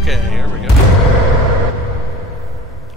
Okay, here we go.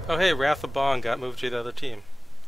Oh hey, Wrath of Bong got moved to the other team.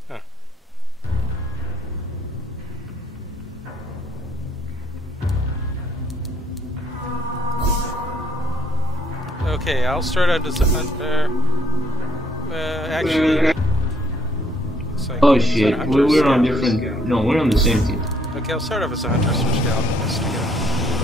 Huh. Okay, I'll start out as a hunter. Uh, actually... like- Oh is that a shit, we're, we're on scout? different. No, we're on the same team. Okay, I'll start off as a hunter, switch to alchemist to get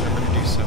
everybody to do so.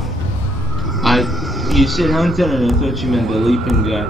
I, you said hunter, and I thought you meant the leaping guy.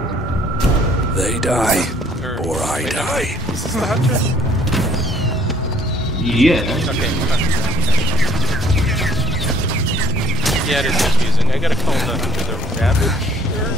They die, Or, or I wait, die. Is this the hunter? Yeah. Okay, hunter. Yeah, it is confusing. I gotta call the hunter the Ravager,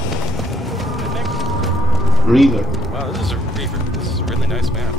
I think. Reaver. Wow, this is a reaver. This is a really nice map.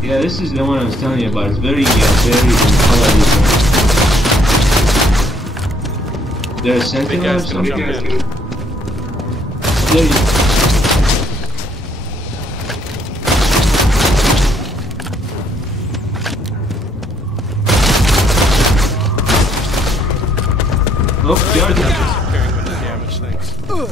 Yeah, this is the one I was telling you about. It's very yeah, varied in There's a sentinel or something? There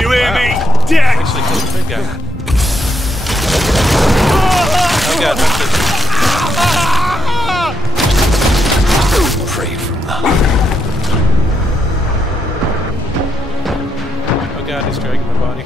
you hear me? Wow. Dead! Actually the big guy. Oh god, Oh god, he's dragging my body.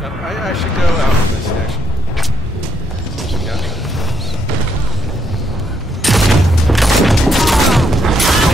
I, I should go out of this actually.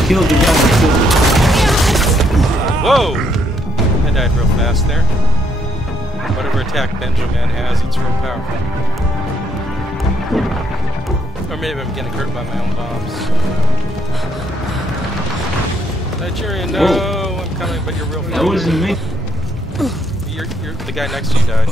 Killed the guy. Whoa! I died real fast there. Whatever attack Benjamin has, it's real powerful. Or maybe I'm getting hurt by my own bombs. Nigerian, no! Whoa. I'm coming, but you're real fast. That wasn't me. You're, you're, the guy next to you died.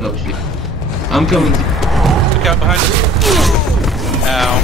Oh shit. I'm coming. Look out behind you. Ow.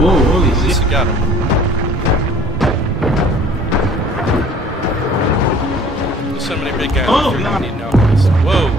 Whoa, holy At least shit. you got him. There's so many big guys. Oh, you're God. gonna need no. Whoa.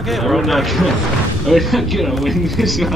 Okay, we're we're not gonna, we're not gonna win this one.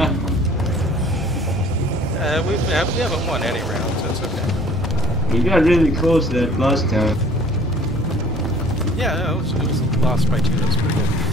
Uh, we've, we haven't won any rounds. That's okay. We got really close that last time. Yeah, it was, it was lost by two. That's pretty good.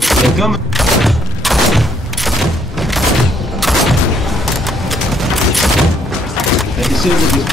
They're coming. I disabled this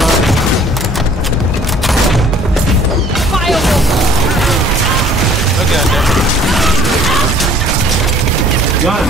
fire. Oh god, Got him.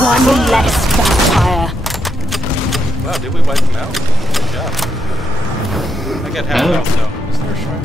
One less vampire. Wow, did we wipe them out? Good job. I got half health though. Is there a shrine?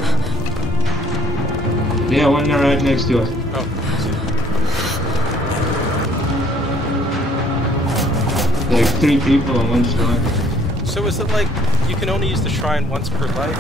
Yeah, one right next to us. Like three people on one shrine. So is it like you can only use the shrine once per life?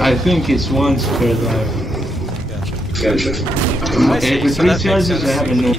I think it's once per life. it... Gotcha. I see. If so that makes. I have a no.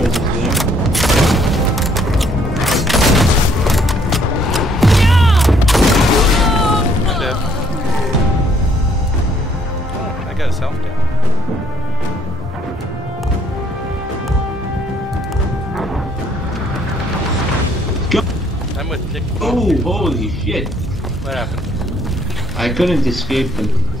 Couldn't escape them.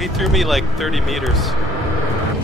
he threw me like 30 meters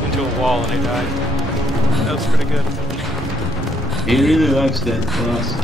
into a wall and I died. That was pretty good. He really likes that boss.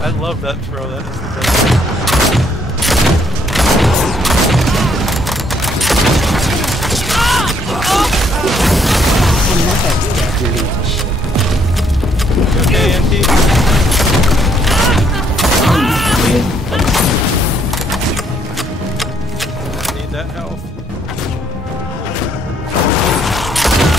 I love that throw. That is the best. Another dead leech. Okay, NT.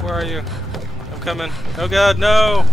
Where are you? I'm coming. Oh god, no!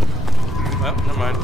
Well, never mind.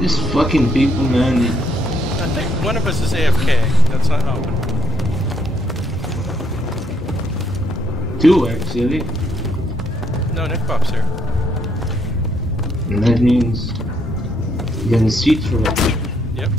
These fucking people, man. I think one of us is AFK. That's not open. Two, actually. No, Nick Pop's here. And that means. Then seats for it. Yep.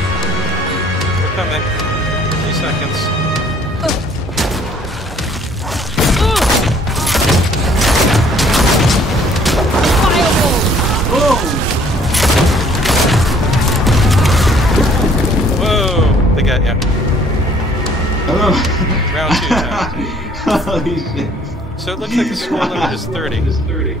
So it looks like the score limit is 30.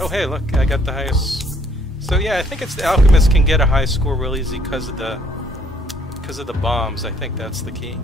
Oh hey, look, I got the highest. So yeah, I think it's the alchemist can get a high score real easy because of the because of the bombs. I think that's the key.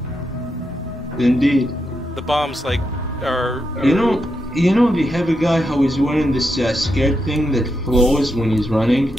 Indeed. The bombs like are. are You know, you know, they have a guy who is wearing this uh, scared thing that flows when he's running.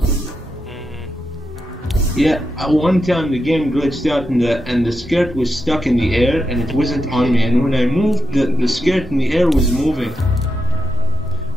Yeah, at one time the game glitched out and the and the skirt was stuck in the air and it wasn't on me. And when I moved, the the skirt in the air was moving.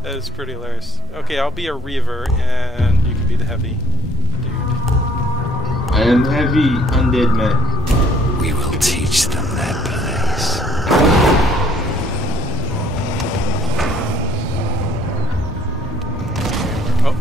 that is pretty hilarious. Okay, I'll be a reaver and you can be the heavy dude. I am heavy undead man. We will teach them their place. Oh,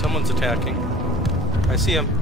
someone's attacking. I see him.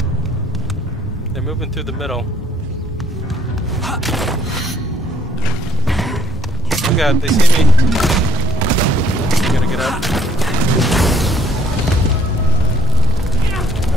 They're moving through the middle. Oh god, they see me. I gotta get up.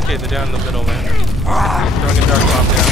Okay, they're down in the middle there. Throwing a dark bomb down.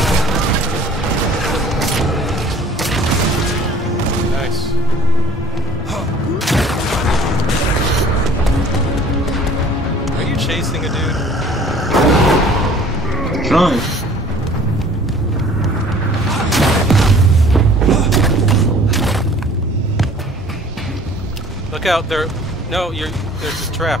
Out! There. No, you're. There's a trap.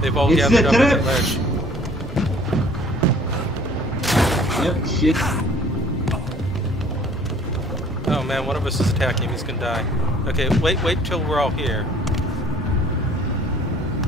They've all It's gathered the up at trap. that ledge. Yep, shit. Oh man, one of us is attacking him. He's gonna die. Okay, wait, wait till we're all here.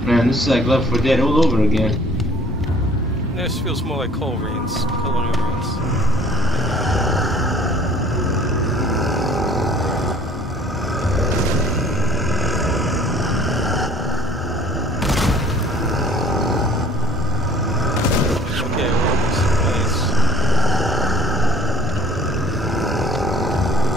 Man, this is like Left 4 Dead all over again. This feels more like coal rains, colonial rains.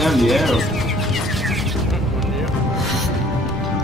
Really like to spam the arrow.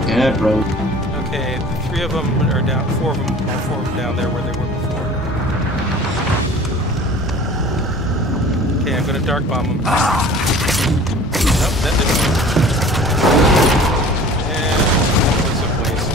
Yeah, bro. Okay, the three of them are down. Four of them, all four of them down there where they were before. Okay, I'm gonna dark bomb them. Ah. Nope, that didn't work. And that was a waste.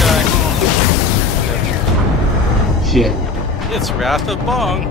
Die. Shit. It's Wrath of Bong.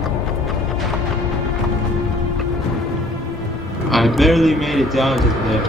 I barely made it down to there.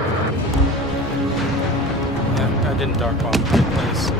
Yeah, I didn't dark bomb the right place.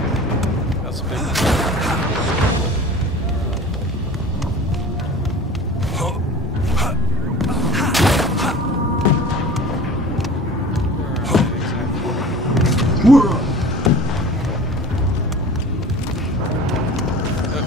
That's a big mistake.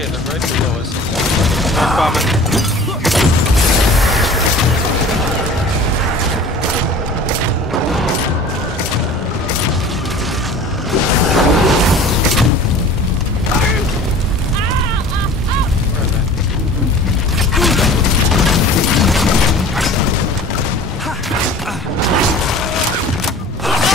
Okay, they're right below us. Dark bombing.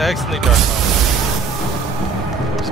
Accidentally dark bombed. Who's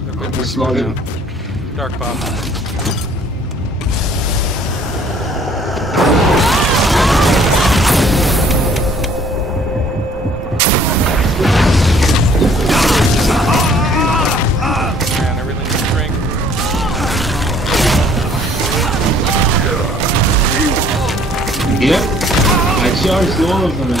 all of them and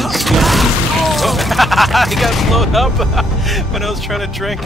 I got blown up when I was trying to drink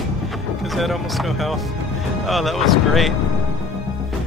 because I had almost no health. Oh, that was great.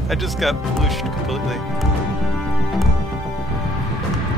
I just got blooshed completely.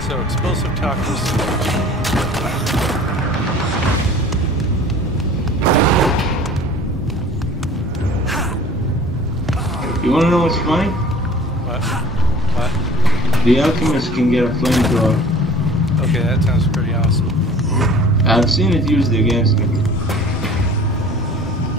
So explosive tacos. You wanna know what's funny? What? What? The alchemist can get a flamethrower. Okay, that sounds pretty awesome. I've seen it used against me.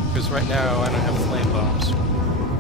Because right now I don't have flame bombs.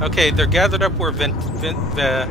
Okay, they're gathered up where Vin, Vin, the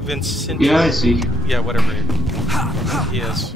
Vincent. Yeah, I see. Yeah, whatever he is.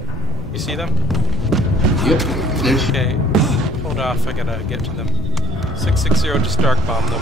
You see them? Yep. There's Okay, hold off. I gotta get to them. Six six zero. Just dark bomb them.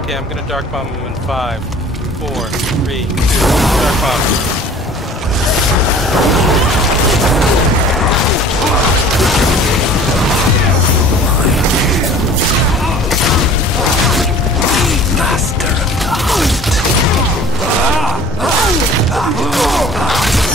Okay, I'm gonna dark bomb them five, four, three, two. Dark bomb. Master of the hunt.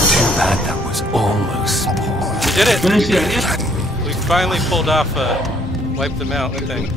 Too bad that was almost spoiled. We did it. finish it. We finally pulled off uh, a wipe them out thing.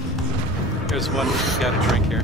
Here's one got a drink here.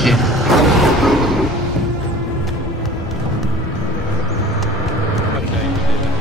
Shit. Okay, we did it.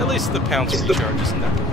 At least the pounce recharge isn't that bad.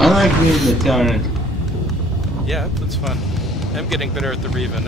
I like being the tyrant. Yeah, that's fun. I'm getting better at the Revan.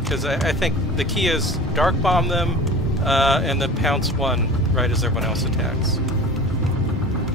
Because I, I think the key is dark bomb them uh, and then pounce one right as everyone else attacks.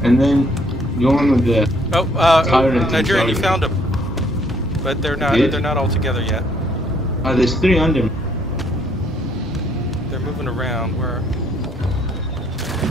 And then going with the Oh, uh, Tyrant Nigerian, you found them. But they're not. They're not all together yet. oh, there's three under. They're moving around. Where?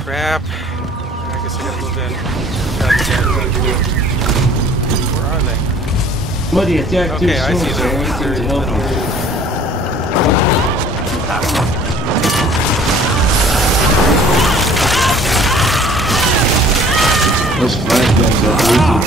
Crap. I guess I gotta move in. Where are they? Somebody attacked Okay, I see them. Went They're to in the help middle. them. Those flashbangs are easy.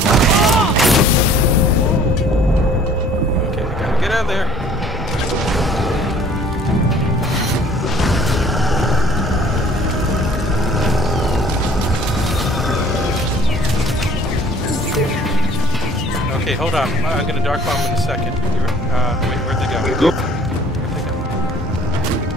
Okay, I gotta get out of there. Okay, hold on. I'm gonna dark bomb in a second. Uh, wait, where'd they go? Go. Where'd they go?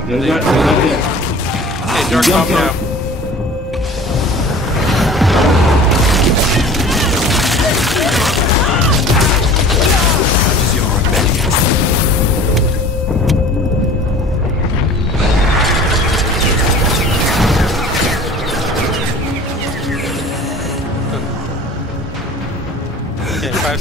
They're not, they're not there. Okay, dark bomb now.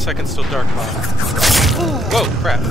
Seconds still dark bomb. Whoa, crap.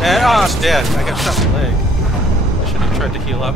And, ah, oh, I'm dead. I got shot in the leg. I should have tried to heal up.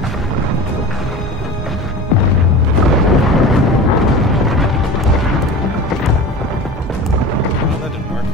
Oh, that didn't work.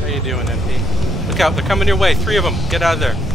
How you doing, MP? Look out, they're coming your way. Three of them. Get out of there.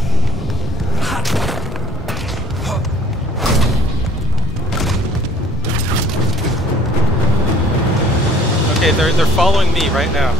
Okay, they're they're following me right now.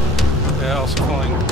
They're also following. Okay,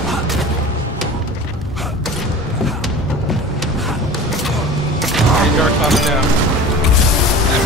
dark bomb now. And.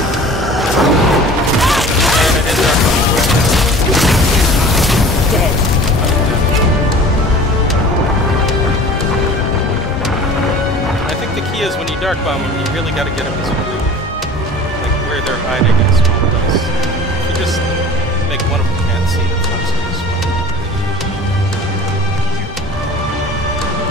I think the key is when you dark bomb them, you really got to get them in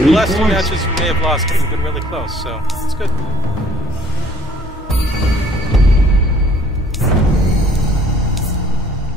The last two matches we may have lost, but we've been really close, so it's good.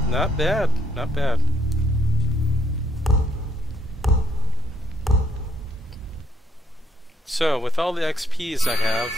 Not bad. Not bad. So, with all the XPs I have,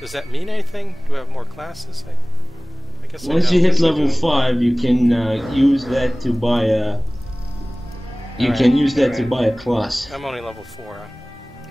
does that mean anything? Do I have more classes? I, I guess Once don't. you hit level 5, you can uh, use that to buy a You Alright. can use that to buy a class. I'm only level 4.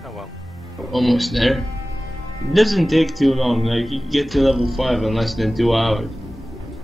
Oh well. Almost there. It doesn't take too long. Like you get to level five in less than two hours.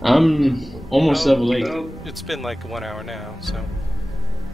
I'm almost Oh, level eight. It's been like one hour now, so.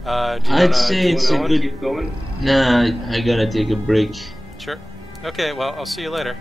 Uh, do you I'd wanna say keep it's a going? good- Keep going? Nah, I, I gotta take a break. Sure. Okay, well, I'll see you later.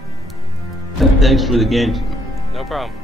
Thanks for the game. No problem.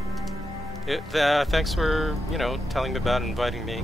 It, uh, thanks for, you know, telling me about inviting me.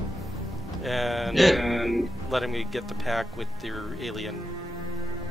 And, Yeah. letting me get the pack with your alien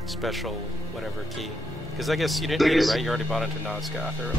special whatever key. Because I guess you didn't need it, right? You already bought into Nosgoth earlier.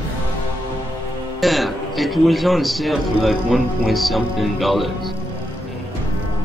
Yeah, it was on sale for like one point something dollars.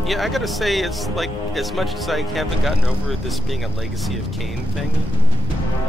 Yeah, I gotta say, it's like, as much as I haven't gotten over this being a Legacy of Kain thing,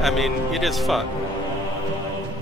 I mean, it is fun.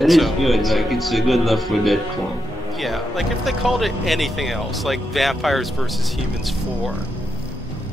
It is So- good. Like it's a good Left 4 Dead clone. Yeah, like if they called it anything else, like Vampires versus Humans 4,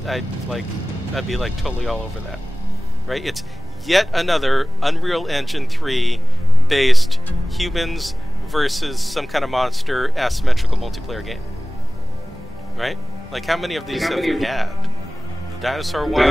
I'd like, I'd be like totally all over that. Right? It's yet another Unreal Engine 3 based humans versus some kind of monster asymmetrical multiplayer game. Right? Like how many of these have we had? The dinosaur one,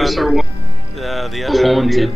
uh, the Haunted.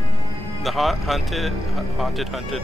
the ha- hunted, hu- haunted, hunted,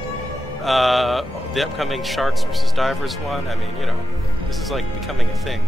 uh, the upcoming sharks versus divers one. I mean, you know, this is like becoming a thing.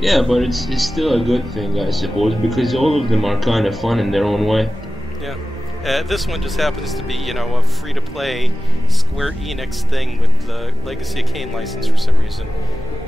Yeah, but it's it's still a good thing, I suppose, because all of them are kind of fun in their own way. Yeah. Uh, this one just happens to be, you know, a free-to-play Square Enix thing with the Legacy of Kain license for some reason,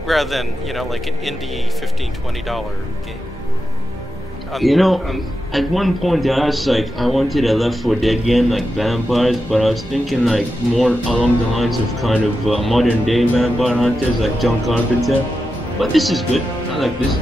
rather than, you know, like an indie 15 20 dollar game. Um, You know, at one point I was like, I wanted a Left 4 Dead game like vampires, but I was thinking like more along the lines of kind of uh, modern day vampire hunters like John Carpenter. But this is good. I like this.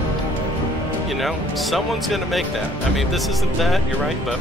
you know, someone's gonna make that. I mean, this isn't that, you're right, but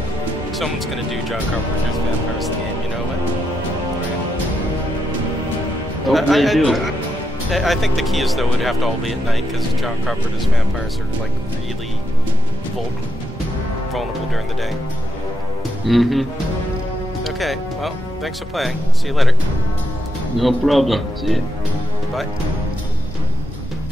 someone's gonna do John Carpenter's Vampires the game. You know what? Hope I- they I- do. I, I think the key is though it would have to all be at night because John Carpenter's vampires are like really vulnerable during the day. Mm-hmm. Okay, well, thanks for playing. See you later. No problem. See ya. Bye.